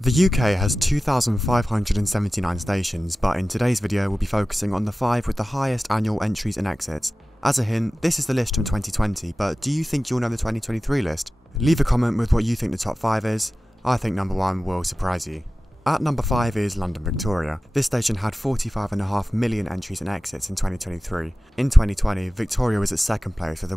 The UK has 2,579 stations, but in today's video we'll be focusing on the 5 with the highest annual entries and exits. As a hint, this is the list from 2020, but do you think you'll know the 2023 list? Leave a comment with what you think the top 5 is. I think number 1 will surprise you. At number 5 is London Victoria. This station had 45.5 million entries and exits in 2023. In 2020, Victoria was at second place with a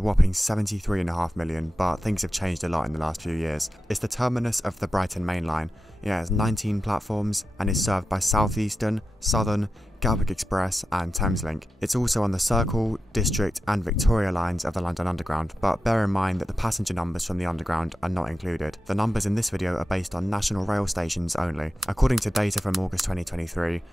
whopping 73.5 million, but things have changed a lot in the last few years. It's the terminus of the Brighton Main Line. It has 19 platforms and is served by Southeastern, Southern, Gatwick Express and Thameslink. It's also on the Circle, District and Victoria lines of the London Underground, but bear in mind that the passenger numbers from the Underground are not included. The numbers in this video are based on national rail stations only. According to data from August 2023,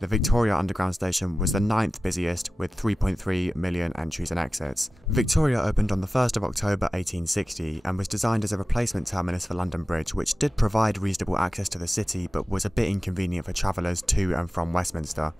the Victoria Underground station was the ninth busiest with 3.3 million entries and exits. Victoria opened on the 1st of October 1860 and was designed as a replacement terminus for London Bridge, which did provide reasonable access to the city but was a bit inconvenient for travellers to and from Westminster.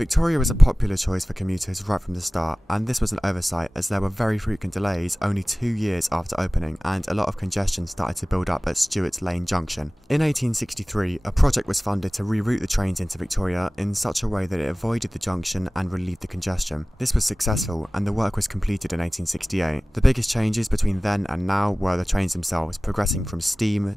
Victoria was a popular choice for commuters right from the start, and this was an oversight as there were very frequent delays only two years after opening and a lot of congestion started to build up at Stewart's Lane Junction. In 1863, a project was funded to reroute the trains into Victoria in such a way that it avoided the junction and relieved the congestion. This was successful and the work was completed in 1868. The biggest changes between then and now were the trains themselves progressing from steam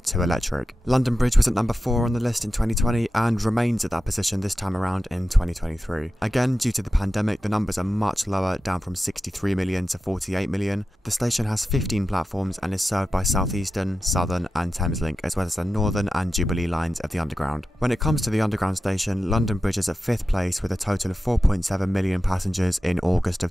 to electric. London Bridge was at number 4 on the list in 2020 and remains at that position this time around in 2023. Again, due to the pandemic, the numbers are much lower, down from 63 million to 48 million. The station has 15 platforms and is served by Southeastern, Southern and Thameslink, as well as the Northern and Jubilee lines of the Underground. When it comes to the Underground station, London Bridge is at 5th place with a total of 4.7 million passengers in August of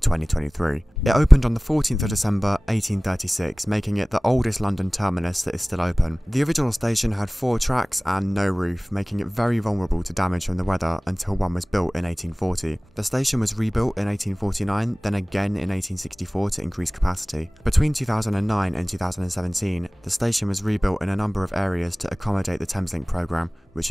2023. It opened on the 14th of December 1836, making it the oldest London terminus that is still open. The original station had four tracks and no roof, making it very vulnerable to damage from the weather until one was built in 18 1840. The station was rebuilt in 1849, then again in 1864 to increase capacity. Between 2009 and 2017, the station was rebuilt in a number of areas to accommodate the Thameslink programme, which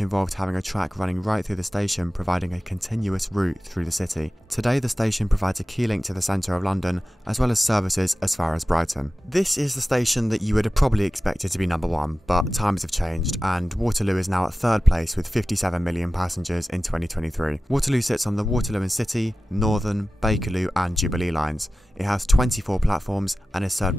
involved having a track running right through the station providing a continuous route through the city. Today the station provides a key link to the centre of London, as well as services as far as Brighton. This is the station that you would have probably expected to be number one, but times have changed, and Waterloo is now at third place with 57 million passengers in 2023. Waterloo sits on the Waterloo and City, Northern, Bakerloo and Jubilee lines. It has 24 platforms and is served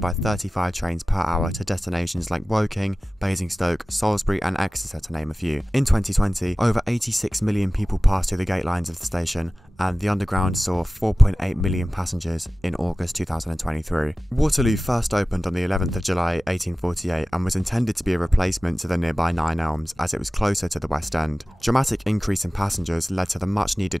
by 35 trains per hour to destinations like Woking, Basingstoke, Salisbury and Exeter to name a few. In 2020, over 86 million people passed through the gate lines of the station and the Underground saw 4.8 million passengers in August 2023. Waterloo first opened on the 11th of July 1848 and was intended to be a replacement to the nearby Nine Elms as it was closer to the West End. Dramatic increase in passengers led to the much needed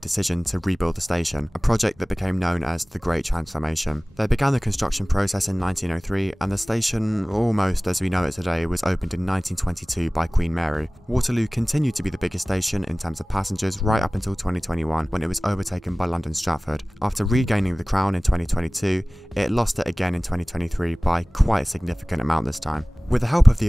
decision to rebuild the station, a project that became known as the Great Transformation. They began the construction process in 1903 and the station, almost as we know it today, was opened in 1922 by Queen Mary. Waterloo continued to be the biggest station in terms of passengers right up until 2021 when it was overtaken by London Stratford. After regaining the crown in 2022, it lost it again in 2023 by quite a significant amount this time. With the help of the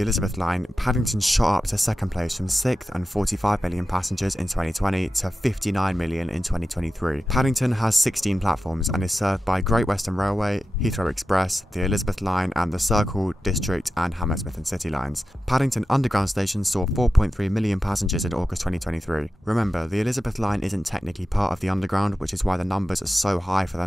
Elizabeth line, Paddington shot up to second place from 6th and 45 million passengers in 2020 to 59 million in 2023. Paddington has 16 platforms and is served by Great Western Railway, Heathrow Express, the Elizabeth line and the Circle, District and Hammersmith and City lines. Paddington Underground Station saw 4.3 million passengers in August 2023. Remember, the Elizabeth line isn't technically part of the Underground, which is why the numbers are so high for the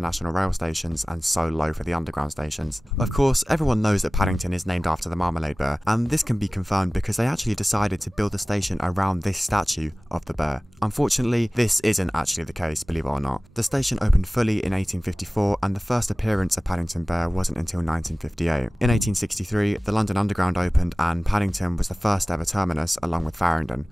national rail stations and so low for the Underground stations. Of course, everyone knows that Paddington is named after the Marmalade And this can be confirmed because they actually decided to build a station around this statue of the bear. Unfortunately, this isn't actually the case, believe it or not. The station opened fully in 1854, and the first appearance of Paddington Bear wasn't until 1958. In 1863, the London Underground opened, and Paddington was the first ever terminus, along with Farringdon.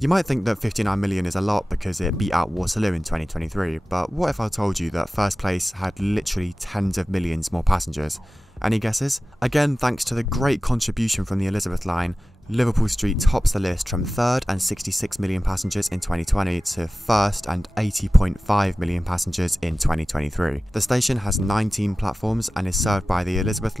You might think that 59 million is a lot because it beat out Waterloo in 2023, but what if I told you that first place had literally tens of millions more passengers? Any guesses? Again, thanks to the great contribution from the Elizabeth line, Liverpool Street tops the list from 3rd and 66 million passengers in 2020 to 1st and 80.5 million passengers in 2023. The station has 19 platforms and is served by the Elizabeth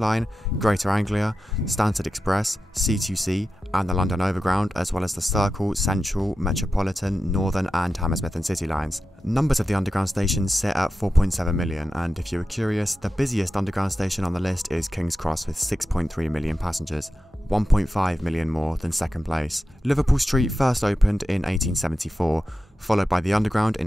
line, Greater Anglia, Stansted Express, C2C and the London Overground as well as the Circle, Central, Metropolitan, Northern and Hammersmith and City lines. Numbers of the underground stations sit at 4.7 million and if you were curious, the busiest underground station on the list is King's Cross with 6.3 million passengers. 1.5 million more than second place. Liverpool Street first opened in 1874, followed by the Underground in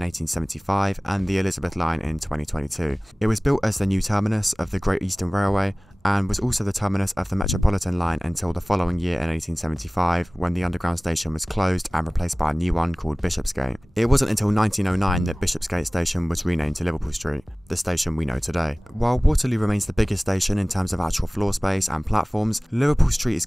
1875 and the Elizabeth Line in 2022. It was built as the new terminus of the Great Eastern Railway and was also the terminus of the Metropolitan line until the following year in 1875 when the underground station was closed and replaced by a new one called Bishopsgate. It wasn't until 1909 that Bishopsgate station was renamed to Liverpool Street, the station we know today. While Waterloo remains the biggest station in terms of actual floor space and platforms, Liverpool Street is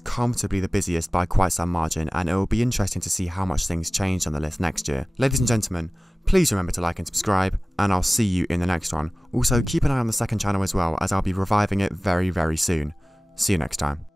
comfortably the busiest by quite some margin and it will be interesting to see how much things change on the list next year. Ladies and gentlemen, Please remember to like and subscribe, and I'll see you in the next one. Also, keep an eye on the second channel as well, as I'll be reviving it very, very soon. See you next time.